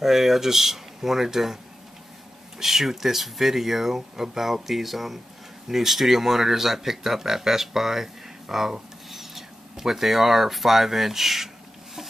Hey, I just wanted to shoot this video about these um, new studio monitors I picked up at Best Buy. Uh, what they are, 5 inch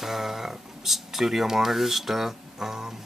uh, studio monitors, the um,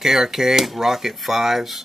KRK RoKit 5s.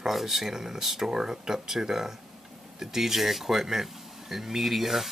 Probably seen them in the store, hooked up to the, the DJ equipment and media.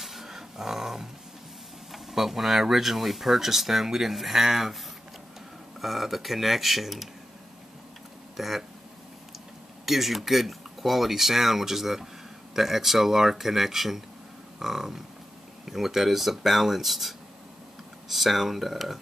Um, but when I originally purchased them, we didn't have uh, the connection that gives you good quality sound, which is the the XLR connection, um, and what that is the balanced sound uh,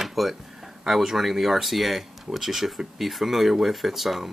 input. I was running the RCA, which you should be familiar with. It's um,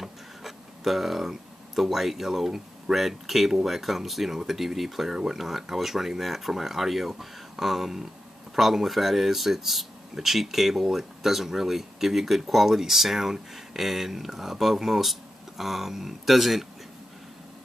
the the white, yellow, red cable that comes, you know, with a DVD player or whatnot. I was running that for my audio. Um, the problem with that is it's a cheap cable. It doesn't really give you good quality sound, and uh, above most, um, doesn't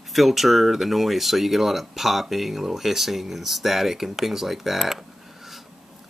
filter the noise, so you get a lot of popping, a little hissing, and static, and things like that.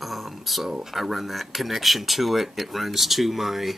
Um, so I run that connection to it. It runs to my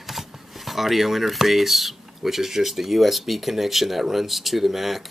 audio interface, which is just a USB connection that runs to the Mac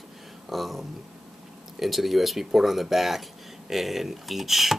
um, into the USB port on the back and each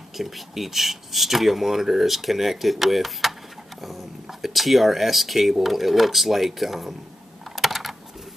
each studio monitor is connected with um, a TRS cable. It looks like um,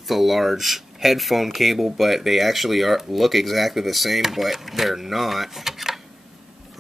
the large headphone cable, but they actually are look exactly the same, but they're not.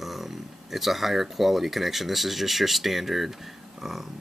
Um, it's a higher quality connection. This is just your standard um,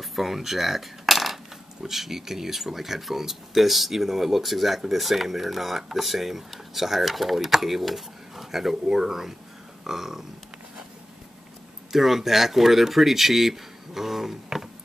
phone jack which you can use for like headphones. This, even though it looks exactly the same, they're not the same. It's a higher quality cable. Had to order them. Um, they're on back order. They're pretty cheap. Um,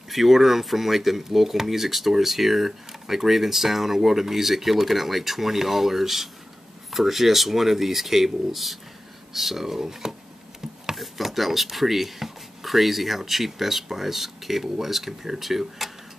if you order them from like the local music stores here, like Raven Sound or World of Music, you're looking at like twenty dollars for just one of these cables. So I thought that was pretty crazy how cheap Best Buy's cable was compared to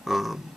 um,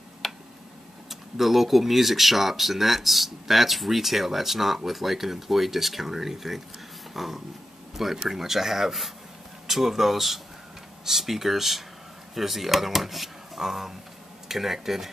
the local music shops, and that's that's retail. That's not with like an employee discount or anything. Um, but pretty much, I have two of those speakers. Here's the other one um, connected,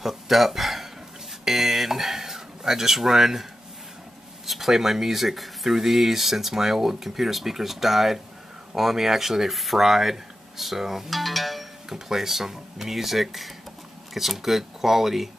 hooked up, and I just run. Just play my music through these since my old computer speakers died on me. Actually, they fried, so I can play some music get some good quality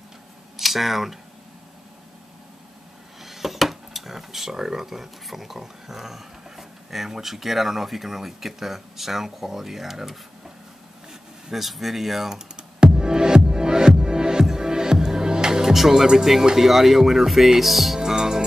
sound. I'm sorry about that phone call. Uh, and what you get, I don't know if you can really get the sound quality out of this video. Control everything with the audio interface. Um,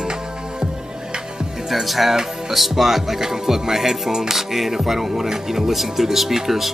it does have a spot like I can plug my headphones in if I don't want to, you know, listen through the speakers.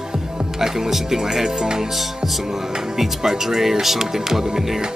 I can listen through my headphones, some uh, Beats by Dre or something, plug them in there.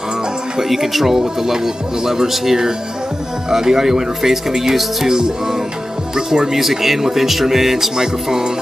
Um, but you control with the level, the levers here. Uh, the audio interface can be used to um, record music in with instruments, microphone.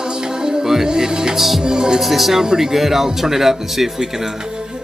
But it, it's, it's they sound pretty good. I'll turn it up and see if we can uh,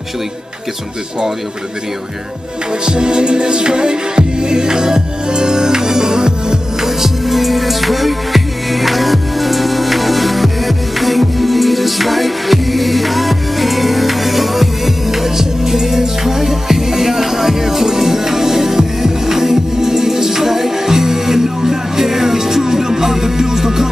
actually get some good quality over the video here.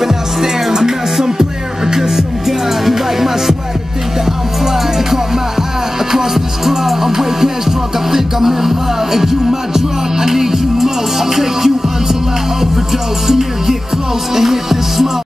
I'm not some player, but just some guy. You like my swagger, think that I'm fly. You caught my eye across this club. I'm way past drunk, I think I'm in love And you my drug, I need you most I'll take you until I overdose Come here, get close and hit